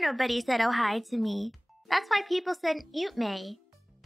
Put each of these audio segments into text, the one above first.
nobody said oh hi to me. That's why people said mute May.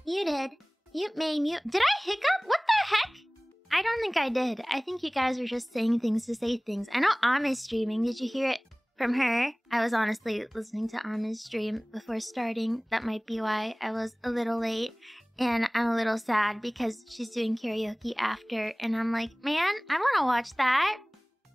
Muted. Mute May, mute. Did I hiccup? What the heck? I don't think I did. I think you guys were just saying things to say things. I know Ame's streaming. Did you hear it from her? I was honestly listening to Ame's stream before starting. That might be why I was a little late. And I'm a little sad because she's doing karaoke after. And I'm like, man, I want to watch that.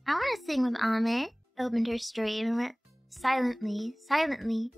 I want to sing with Ame. Opened her stream and went silently, silently.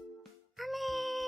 Ame!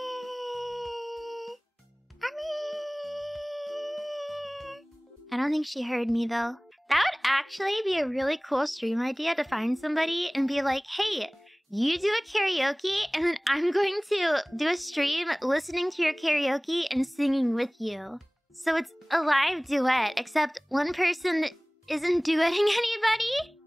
I don't think she heard me though. That would actually be a really cool stream idea to find somebody and be like, hey, you do a karaoke and then I'm going to do a stream listening to your karaoke and singing with you. So it's a live duet, except one person isn't duetting anybody.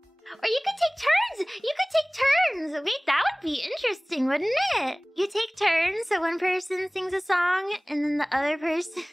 Or you could take turns! You could take turns! Wait, that be interesting, wouldn't it? You take turns, so one person sings a song and then the other person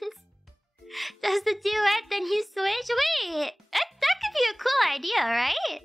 does the duet, then you switch. Wait, that, that could be a cool idea, right?